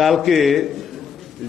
কালকে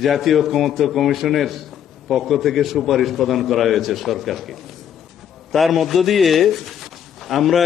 জাতীয় ঐক্যমত্য কমিশনের পক্ষ থেকে সুপারিশ প্রদান করা হয়েছে সরকারকে। তার মধ্য দিয়ে আমরা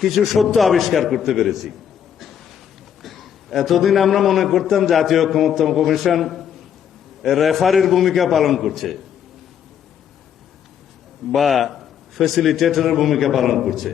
কিছু সত্য আবিষ্কার করতে পেরেছি। এতদিন আমরা মনে করতাম জাতীয় ঐক্যমত্য কমিশন রেফারির ভূমিকা পালন করছে বা ফেসিলিটেটরের ভূমিকা পালন করছে।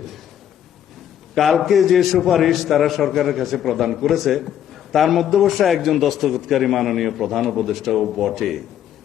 কালকে যে সুপারিশ তারা সরকারের কাছে প্রদান করেছে, তার মধ্যে অবশ্য একজন দস্তখতকারী মাননীয় প্রধান উপদেষ্টাও বটে,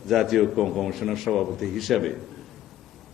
জাতীয় ঐক্য কমিশনের সভাপতি হিসাবে।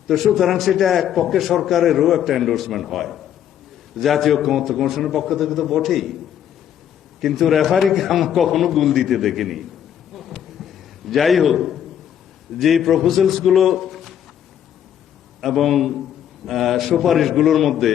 তো সুতরাং সেটা এক পক্ষে সরকারেরও একটা এন্ডোর্সমেন্ট হয়। জাতীয় ঐক্যমত্য কমিশনের পক্ষ থেকে তো বটেই। কিন্তু রেফারিকে আমরা কখনো গুল দিতে দেখিনি। যাই হোক যে প্রপোজালসগুলো এবং সুপারিশগুলোর মধ্যে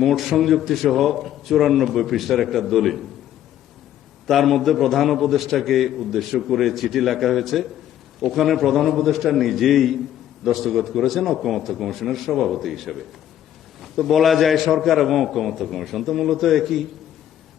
মোট সংযুক্তি সহ চুরানব্বই পৃষ্ঠার একটা দলিল। তার মধ্যে প্রধান উপদেষ্টাকে উদ্দেশ্য করে চিঠি লেখা হয়েছে। ওখানে প্রধান উপদেষ্টা নিজেই দস্তখত করেছেন ঐক্যমত্য কমিশনের সভাপতি হিসেবে। তো বলা যায় সরকার এবং ঐক্যমত্য কমিশন তো মূলত একই।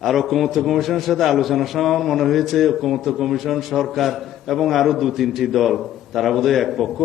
আর ঐক্যমত্য কমিশনের সাথে আলোচনা সময় আমার মনে হয়েছে, ঐক্যমত্য কমিশন, সরকার এবং আরও দু তিনটি দল, তারা বোধহয় এক পক্ষ।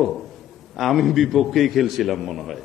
আমি বিপক্ষেই খেলছিলাম মনে হয়।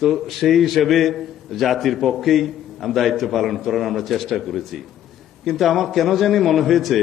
তো সেই হিসেবে জাতির পক্ষেই আমি দায়িত্ব পালন করার আমরা চেষ্টা করেছি। কিন্তু আমার কেন জানি মনে হয়েছে,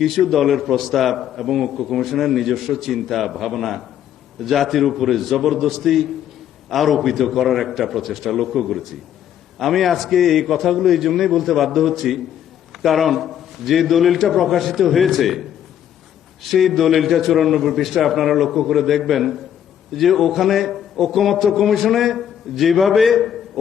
কিছু দলের প্রস্তাব এবং ঐক্য কমিশনের নিজস্ব চিন্তা, ভাবনা জাতির উপরে জবরদস্তি আরোপিত করার একটা প্রচেষ্টা লক্ষ্য করেছি। আমি আজকে এই কথাগুলো এই জন্যই বলতে বাধ্য হচ্ছি, কারণ যে দলিলটা প্রকাশিত হয়েছে, সেই দলিলটা চুরানব্বই পৃষ্ঠা আপনারা লক্ষ্য করে দেখবেন যে ওখানে ঐক্যমত্য কমিশনে যেভাবে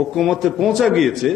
ঐক্যমত্যে পৌঁছা গিয়েছে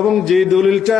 এবং যে দলিলটা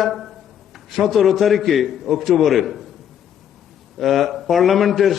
সতেরো তারিখে অক্টোবরের পার্লামেন্টের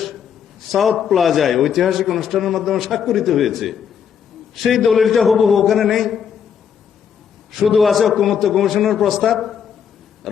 সাউথ প্লাজায় ঐতিহাসিক অনুষ্ঠানের মাধ্যমে স্বাক্ষরিত হয়েছে, সেই দলিলটা হুবহু ওখানে নেই। শুধু আছে ঐক্যমত্য কমিশনের প্রস্তাব।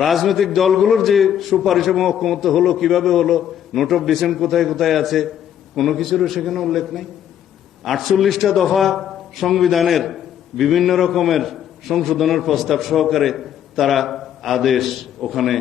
রাজনৈতিক দলগুলোর যে সুপারিশ এবং ঐক্যমত্য হলো, কীভাবে হলো, নোট অফ ডিসেন্ট কোথায় কোথায় আছে, কোনো কিছুরও সেখানে উল্লেখ নেই। আটচল্লিশটা দফা সংবিধানের বিভিন্ন রকমের সংশোধনের প্রস্তাব সহকারে তারা আদেশ ওখানে,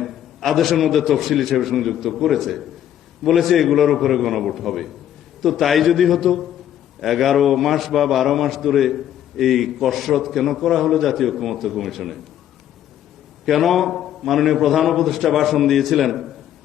আদেশের মধ্যে তফসিল হিসেবে সংযুক্ত করেছে। বলেছে এগুলোর উপরে গণভোট হবে। তো তাই যদি হতো, এগারো মাস বা বারো মাস ধরে এই কসরত কেন করা হলো জাতীয় ঐক্যমত্য কমিশনে? কেন মাননীয় প্রধান উপদেষ্টা ভাষণ দিয়েছিলেন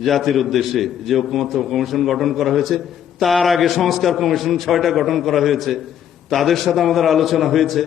জাতির উদ্দেশ্যে যে ঐক্যমত্য কমিশন গঠন করা হয়েছে? তার আগে সংস্কার কমিশন ছয়টা গঠন করা হয়েছে। তাদের সাথে আমাদের আলোচনা হয়েছে।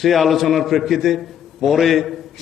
সেই আলোচনার প্রেক্ষিতে পরে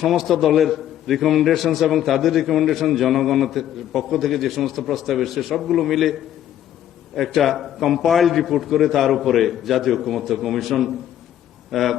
সমস্ত দলের রিকমেন্ডেশন এবং তাদের রিকমেন্ডেশন জনগণের পক্ষ থেকে যে সমস্ত প্রস্তাব এসছে, সবগুলো মিলে একটা কম্পাইল রিপোর্ট করে তার উপরে জাতীয় ঐক্যমত্য কমিশন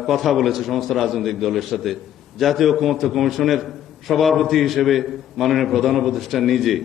কথা বলেছে সমস্ত রাজনৈতিক দলের সাথে। জাতীয় ঐক্যমত্য কমিশনের সভাপতি হিসেবে মাননীয় প্রধান উপদেষ্টা নিজে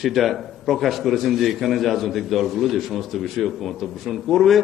সেটা প্রকাশ করেছেন যে এখানে রাজনৈতিক দলগুলো যে সমস্ত বিষয়ে ঐক্যমত্য পোষণ করবে,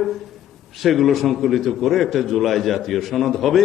সেগুলো সংকলিত করে একটা জুলাই জাতীয় সনদ হবে,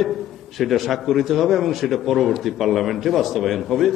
সেটা স্বাক্ষরিত হবে এবং সেটা পরবর্তী পার্লামেন্টে বাস্তবায়ন হবে।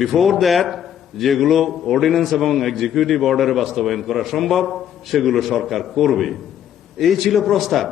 বিফোর দ্যাট যেগুলো অর্ডিন্যান্স এবং এক্সিকিউটিভ অর্ডারে বাস্তবায়ন করা সম্ভব, সেগুলো সরকার করবে। এই ছিল প্রস্তাব।